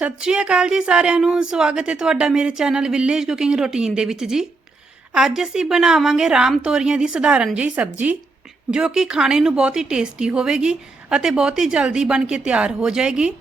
ਸਤਿ ਸ਼੍ਰੀ ਅਕਾਲ ਜੀ ਸਾਰਿਆਂ ਨੂੰ। ਸਵਾਗਤ ਹੈ ਤੁਹਾਡਾ ਮੇਰੇ ਚੈਨਲ ਵਿਲੇਜ ਕੁਕਿੰਗ ਰੂਟੀਨ ਦੇ ਵਿੱਚ ਜੀ। ਅੱਜ ਅਸੀਂ ਬਣਾਵਾਂਗੇ ਰਾਮ ਤੋਰੀਆਂ ਦੀ ਸਧਾਰਨ ਜਿਹੀ ਸਬਜ਼ੀ, ਜੋ ਕਿ ਖਾਣੇ ਨੂੰ ਬਹੁਤ ਹੀ ਟੇਸਟੀ ਹੋਵੇਗੀ ਅਤੇ ਬਹੁਤ ਹੀ ਜਲਦੀ ਬਣ ਕੇ ਤਿਆਰ ਹੋ ਜਾਏਗੀ।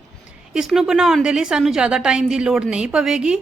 ਇਸ ਨੂੰ ਬਣਾਉਣ ਦੇ ਲਈ ਸਾਨੂੰ ਜ਼ਿਆਦਾ ਟਾਈਮ ਦੀ ਲੋੜ ਨਹੀਂ ਪਵੇਗੀ।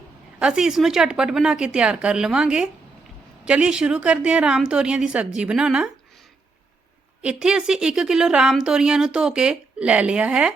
ਅਸੀਂ ਇਸ ਨੂੰ ਝਟਪਟ ਬਣਾ ਕੇ ਤਿਆਰ ਕਰ ਲਵਾਂਗੇ। ਚਲਿਏ ਸ਼ੁਰੂ ਕਰਦੇ ਹਾਂ ਰਾਮ ਤੋਰੀਆਂ ਦੀ ਸਬਜ਼ੀ ਬਣਾਉਣਾ। ਇੱਥੇ ਅਸੀਂ 1 ਕਿਲੋ ਰਾਮ ਤੋਰੀਆਂ ਨੂੰ ਧੋ ਕੇ ਲੈ ਲਿਆ ਹੈ।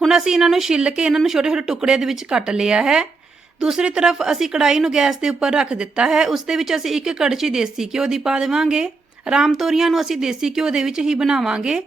ਹੁਣ ਅਸੀਂ ਇਹਨਾਂ ਨੂੰ ਛਿੱਲ ਕੇ ਇਹਨਾਂ ਨੂੰ ਛੋਟੇ ਛੋਟੇ ਟੁਕੜੇ ਦੇ ਵਿੱਚ ਕੱਟ ਲਿਆ ਹੈ। ਦੂਸਰੀ ਤਰਫ ਅਸੀਂ ਕੜਾਈ ਨੂੰ ਗੈਸ ਦੇ ਉੱਪਰ ਰੱਖ ਦਿੱਤਾ ਹੈ। ਉਸ ਦੇ ਵਿੱਚ ਅਸੀਂ ਇੱਕ ਕੜਛੀ ਦੇਸੀ ਘਿਓ ਦੀ ਪਾ ਦੇਵਾਂਗੇ। ਰਾਮ ਤੋਰੀਆਂ ਨੂੰ ਅਸੀਂ ਦੇਸੀ ਘਿਓ ਦੇ ਵਿੱਚ ਹੀ ਬਣਾਵਾਂਗੇ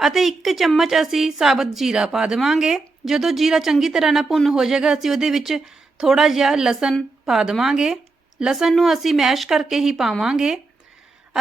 ਅਤੇ ਇੱਕ ਚਮਚ ਅਸੀਂ ਸਾਬਤ ਜੀਰਾ ਪਾ ਦੇਵਾਂਗੇ। ਜਦੋਂ ਜੀਰਾ ਚੰਗੀ ਤਰ੍ਹਾਂ ਨਾਲ ਭੁੰਨ ਹੋ ਜਾਏਗਾ, ਅਸੀਂ ਉਹਦੇ ਵਿੱਚ ਥੋੜਾ ਜਿਹਾ ਲਸਣ ਪਾ ਦੇਵਾਂਗੇ। ਲਸਣ ਨੂੰ ਅਸੀਂ ਮੈਸ਼ ਕਰਕੇ ਹੀ ਪਾਵਾਂਗੇ।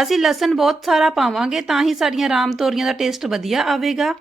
ਅਸੀਂ ਲਸਣ ਬਹੁਤ ਸਾਰਾ ਪਾਵਾਂਗੇ ਤਾਂ ਹੀ ਸਾਡੀਆਂ ਰਾਮ ਤੋਰੀਆਂ ਦਾ ਟੇਸਟ ਵਧੀਆ ਆਵੇਗਾ।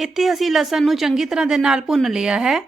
ਇੱਥੇ ਅਸੀਂ ਲਸਣ ਨੂੰ ਚੰਗੀ ਤਰ੍ਹਾਂ ਦੇ ਨਾਲ ਭੁੰਨ ਲਿਆ ਹੈ।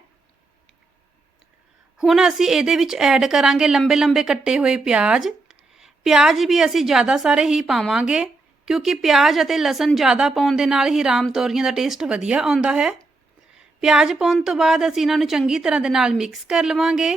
ਹੁਣ ਅਸੀਂ ਇਹਦੇ ਵਿੱਚ ਐਡ ਕਰਾਂਗੇ ਲੰਬੇ ਲੰਬੇ ਕੱਟੇ ਹੋਏ ਪਿਆਜ਼। ਪਿਆਜ਼ ਵੀ ਅਸੀਂ ਜ਼ਿਆਦਾ ਸਾਰੇ ਹੀ ਪਾਵਾਂਗੇ, ਕਿਉਂਕਿ ਪਿਆਜ਼ ਅਤੇ ਲਸਣ ਜ਼ਿਆਦਾ ਪਾਉਣ ਦੇ ਨਾਲ ਹੀ ਰਾਮ ਤੋਰੀਆਂ ਦਾ ਟੇਸਟ ਵਧੀਆ ਆਉਂਦਾ ਹੈ। ਪਿਆਜ਼ ਪਾਉਣ ਤੋਂ ਬਾਅਦ ਅਸੀਂ ਇਹਨਾਂ ਨੂੰ ਚੰਗੀ ਤਰ੍ਹਾਂ ਦੇ ਨਾਲ ਮਿਕਸ ਕਰ ਲਵਾਂਗੇ।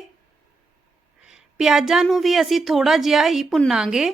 ਪਿਆਜ਼ਾਂ ਨੂੰ ਵੀ ਅਸੀਂ ਥੋੜਾ ਜਿਹਾ ਹੀ ਭੁੰਨਾਂਗੇ।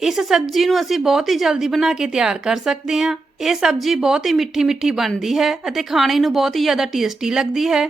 ਇਸ ਸਬਜ਼ੀ ਨੂੰ ਅਸੀਂ ਬਹੁਤ ਹੀ ਜਲਦੀ ਬਣਾ ਕੇ ਤਿਆਰ ਕਰ ਸਕਦੇ ਹਾਂ। ਇਹ ਸਬਜ਼ੀ ਬਹੁਤ ਹੀ ਮਿੱਠੀ ਮਿੱਠੀ ਬਣਦੀ ਹੈ ਅਤੇ ਖਾਣੇ ਨੂੰ ਬਹੁਤ ਹੀ ਜ਼ਿਆਦਾ ਟੇਸਟੀ ਲੱਗਦੀ ਹੈ।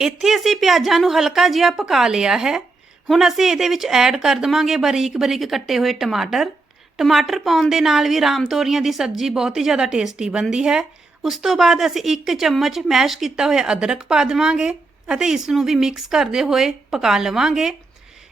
ਇੱਥੇ ਅਸੀਂ ਪਿਆਜ਼ਾਂ ਨੂੰ ਹਲਕਾ ਜਿਹਾ ਪਕਾ ਲਿਆ ਹੈ। ਹੁਣ ਅਸੀਂ ਇਹਦੇ ਵਿੱਚ ਐਡ ਕਰ ਦਵਾਂਗੇ ਬਰੀਕ ਬਰੀਕ ਕੱਟੇ ਹੋਏ ਟਮਾਟਰ। ਟਮਾਟਰ ਪਾਉਣ ਦੇ ਨਾਲ ਵੀ ਰਾਮ ਤੋਰੀਆਂ ਦੀ ਸਬਜ਼ੀ ਬਹੁਤ ਹੀ ਜ਼ਿਆਦਾ ਟੇਸਟੀ ਬਣਦੀ ਹੈ। ਉਸ ਤੋਂ ਬਾਅਦ ਅਸੀਂ ਇੱਕ ਚਮਚ ਮੈਸ਼ ਕੀਤਾ ਹੋਇਆ ਅਦਰਕ ਪਾ ਦੇਵਾਂਗੇ ਅਤੇ ਇਸ ਨੂੰ ਵੀ ਮਿਕਸ ਕਰਦੇ ਹੋਏ ਪਕਾ ਲਵਾਂਗੇ।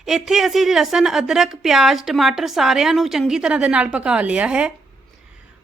ਇੱਥੇ ਅਸੀਂ ਲਸਣ, ਅਦਰਕ, ਪਿਆਜ਼, ਟਮਾਟਰ ਸਾਰਿਆਂ ਨੂੰ ਚੰਗੀ ਤਰ੍ਹਾਂ ਦੇ ਨਾਲ ਪਕਾ ਲਿਆ ਹੈ।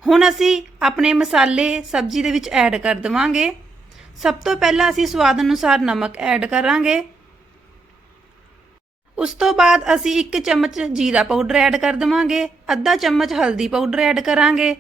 ਹੁਣ ਅਸੀਂ ਆਪਣੇ ਮਸਾਲੇ ਸਬਜ਼ੀ ਦੇ ਵਿੱਚ ਐਡ ਕਰ ਦਵਾਂਗੇ। ਸਭ ਤੋਂ ਪਹਿਲਾਂ ਅਸੀਂ ਸਵਾਦ ਅਨੁਸਾਰ ਨਮਕ ਐਡ ਕਰਾਂਗੇ। ਉਸ ਤੋਂ ਬਾਅਦ ਅਸੀਂ 1 ਚਮਚ ਜੀਰਾ ਪਾਊਡਰ ਐਡ ਕਰ ਦਵਾਂਗੇ। ਅੱਧਾ ਚਮਚ ਹਲਦੀ ਪਾਊਡਰ ਐਡ ਕਰਾਂਗੇ।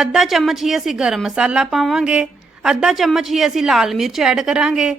ਅੱਧਾ ਚਮਚ ਹੀ ਅਸੀਂ ਗਰਮ ਮਸਾਲਾ ਪਾਵਾਂਗੇ। ਅੱਧਾ ਚਮਚ ਹੀ ਅਸੀਂ ਲਾਲ ਮਿਰਚ ਐਡ ਕਰਾਂਗੇ।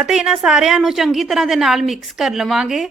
ਅਤੇ ਇਹਨਾਂ ਸਾਰਿਆਂ ਨੂੰ ਚੰਗੀ ਤਰ੍ਹਾਂ ਦੇ ਨਾਲ ਮਿਕਸ ਕਰ ਲਵਾਂਗੇ।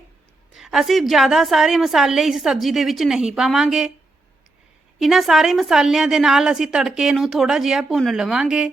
ਅਸੀਂ ਜ਼ਿਆਦਾ ਸਾਰੇ ਮਸਾਲੇ ਇਸ ਸਬਜ਼ੀ ਦੇ ਵਿੱਚ ਨਹੀਂ ਪਾਵਾਂਗੇ। ਇਹਨਾਂ ਸਾਰੇ ਮਸਾਲਿਆਂ ਦੇ ਨਾਲ ਅਸੀਂ ਤੜਕੇ ਨੂੰ ਥੋੜਾ ਜਿਹਾ ਭੁੰਨ ਲਵਾਂਗੇ।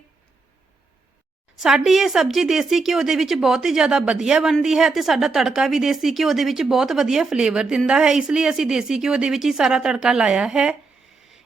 ਸਾਡੀ ਇਹ ਸਬਜ਼ੀ ਦੇਸੀ ਘਿਓ ਦੇ ਵਿੱਚ ਬਹੁਤ ਹੀ ਜ਼ਿਆਦਾ ਵਧੀਆ ਬਣਦੀ ਹੈ ਤੇ ਸਾਡਾ ਤੜਕਾ ਵੀ ਦੇਸੀ ਘਿਓ ਦੇ ਵਿੱਚ ਬਹੁਤ ਵਧੀਆ ਫਲੇਵਰ ਦਿੰਦਾ ਹੈ, ਇਸ ਲਈ ਅਸੀਂ ਦੇਸੀ ਘਿਓ ਦੇ ਵਿੱਚ ਹੀ ਸਾਰਾ ਤੜਕਾ ਲਾਇਆ ਹੈ।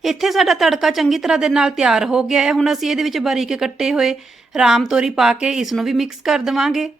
ਇੱਥੇ ਸਾਡਾ ਤੜਕਾ ਚੰਗੀ ਤਰ੍ਹਾਂ ਦੇ ਨਾਲ ਤਿਆਰ ਹੋ ਗਿਆ ਹੈ। ਹੁਣ ਅਸੀਂ ਇਹਦੇ ਵਿੱਚ ਬਾਰੀਕ ਕੱਟੇ ਹੋਏ ਰਾਮ ਤੋਰੀ ਪਾ ਕੇ ਇਸ ਨੂੰ ਵੀ ਮਿਕਸ ਕਰ ਦੇਵਾਂਗੇ।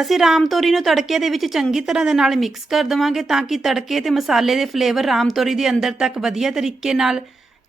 ਅਸੀਂ ਰਾਮ ਤੋਰੀ ਨੂੰ ਤੜਕੇ ਦੇ ਵਿੱਚ ਚੰਗੀ ਤਰ੍ਹਾਂ ਦੇ ਨਾਲ ਮਿਕਸ ਕਰ ਦੇਵਾਂਗੇ ਤਾਂ ਕਿ ਤੜਕੇ ਤੇ ਮਸਾਲੇ ਦੇ ਫਲੇਵਰ ਰਾਮ ਤੋਰੀ ਦੇ ਅੰਦਰ ਤੱਕ ਵਧੀਆ ਤਰੀਕੇ ਨਾਲ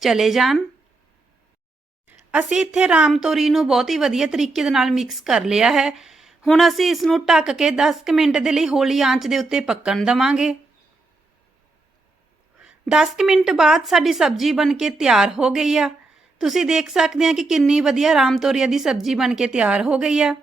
ਚਲੇ ਜਾਣ। ਅਸੀਂ ਇੱਥੇ ਰਾਮ ਤੋਰੀ ਨੂੰ ਬਹੁਤ ਹੀ ਵਧੀਆ ਤਰੀਕੇ ਦੇ ਨਾਲ ਮਿਕਸ ਕਰ ਲਿਆ ਹੈ। ਹੁਣ ਅਸੀਂ ਇਸ ਨੂੰ ਢੱਕ ਕੇ 10 ਮਿੰਟ ਦੇ ਲਈ ਹੌਲੀ ਆਂਚ ਦੇ ਉੱਤੇ ਪੱਕਣ ਦਵਾਂਗੇ। 10 ਮਿੰਟ ਬਾਅਦ ਸਾਡੀ ਸਬਜ਼ੀ ਬਣ ਕੇ ਤਿਆਰ ਹੋ ਗਈ ਆ। ਤੁਸੀਂ ਦੇਖ ਸਕਦੇ ਆ ਕਿ ਕਿੰਨੀ ਵਧੀਆ ਰਾਮ ਤੋਰੀਆ ਦੀ ਸਬਜ਼ੀ ਬਣ ਕੇ ਤਿਆਰ ਹੋ ਗਈ ਆ।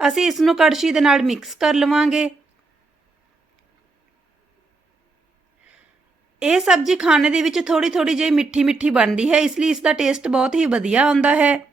ਅਸੀਂ ਇਸ ਨੂੰ ਕੜਛੀ ਦੇ ਨਾਲ ਮਿਕਸ ਕਰ ਲਵਾਂਗੇ। ਇਹ ਸਬਜ਼ੀ ਖਾਣੇ ਦੇ ਵਿੱਚ ਥੋੜੀ ਥੋੜੀ ਜਿਹੀ ਮਿੱਠੀ ਮਿੱਠੀ ਬਣਦੀ ਹੈ, ਇਸ ਲਈ ਇਸ ਦਾ ਟੇਸਟ ਬਹੁਤ ਹੀ ਵਧੀਆ ਆਉਂਦਾ ਹੈ।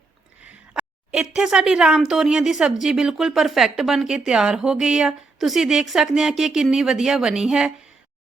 ਇੱਥੇ ਸਾਡੀ ਰਾਮ ਤੋਰੀਆਂ ਦੀ ਸਬਜ਼ੀ ਬਿਲਕੁਲ ਪਰਫੈਕਟ ਬਣ ਕੇ ਤਿਆਰ ਹੋ ਗਈ ਆ। ਤੁਸੀਂ ਦੇਖ ਸਕਦੇ ਆ ਕਿ ਇਹ ਕਿੰਨੀ ਵਧੀਆ ਬਣੀ ਹੈ।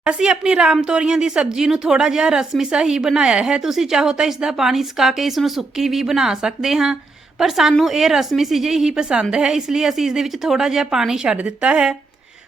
ਅਸੀਂ ਆਪਣੀ ਰਾਮ ਤੋਰੀਆਂ ਦੀ ਸਬਜ਼ੀ ਨੂੰ ਥੋੜਾ ਜਿਹਾ ਰਸਮਿਸਾ ਹੀ ਬਣਾਇਆ ਹੈ। ਤੁਸੀਂ ਚਾਹੋ ਤਾਂ ਇਸ ਦਾ ਪਾਣੀ ਸੁਕਾ ਕੇ ਇਸ ਨੂੰ ਸੁੱਕੀ ਵੀ ਬਣਾ ਸਕਦੇ ਹਾਂ। ਪਰ ਸਾਨੂੰ ਇਹ ਰਸਮੀ ਸੀ ਜਿਹੀ ਹੀ ਪਸੰਦ ਹੈ, ਇਸ ਲਈ ਅਸੀਂ ਇਸ ਦੇ ਵਿੱਚ ਥੋੜਾ ਜਿਹਾ ਪਾਣੀ ਛੱਡ ਦਿੱਤਾ ਹੈ।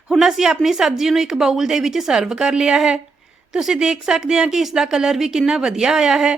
ਹੁਣ ਅਸੀਂ ਆਪਣੀ ਸਬਜ਼ੀ ਨੂੰ ਇੱਕ ਬਾਊਲ ਦੇ ਵਿੱਚ ਸਰਵ ਕਰ ਲਿਆ ਹੈ। ਤੁਸੀਂ ਦੇਖ ਸਕਦੇ ਆ ਕਿ ਇਸ ਦਾ ਕਲਰ ਵੀ ਕਿੰਨਾ ਵਧੀਆ ਆਇਆ ਹੈ।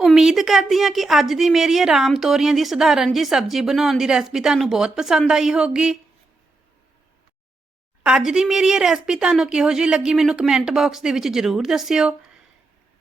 ਉਮੀਦ ਕਰਦੀ ਹਾਂ ਕਿ ਅੱਜ ਦੀ ਮੇਰੀ ਇਹ ਰਾਮ ਤੋਰੀਆਂ ਦੀ ਸਧਾਰਨ ਜੀ ਸਬਜ਼ੀ ਬਣਾਉਣ ਦੀ ਰੈਸਪੀ ਤੁਹਾਨੂੰ ਬਹੁਤ ਪਸੰਦ ਆਈ ਹੋਗੀ ਅੱਜ ਦੀ ਮੇਰੀ ਇਹ ਰੈਸਪੀ ਤੁਹਾਨੂੰ ਕਿਹੋ ਜਿਹੀ ਲੱਗੀ ਮੈਨੂੰ ਕਮੈਂਟ ਬਾਕਸ ਦੇ ਵਿੱਚ ਜ਼ਰੂਰ ਦੱਸਿਓ।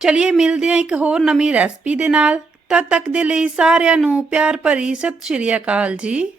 ਚਲਿਏ ਮਿਲਦੇ ਹਾਂ ਇੱਕ ਹੋਰ ਨਵੀਂ ਰੈਸਪੀ ਦੇ ਨਾਲ। ਤਦ ਤੱਕ ਦੇ ਲਈ ਸਾਰਿਆਂ ਨੂੰ ਪਿਆਰ ਭਰੀ ਸਤਿ ਸ਼੍ਰੀ ਅਕਾਲ ਜੀ।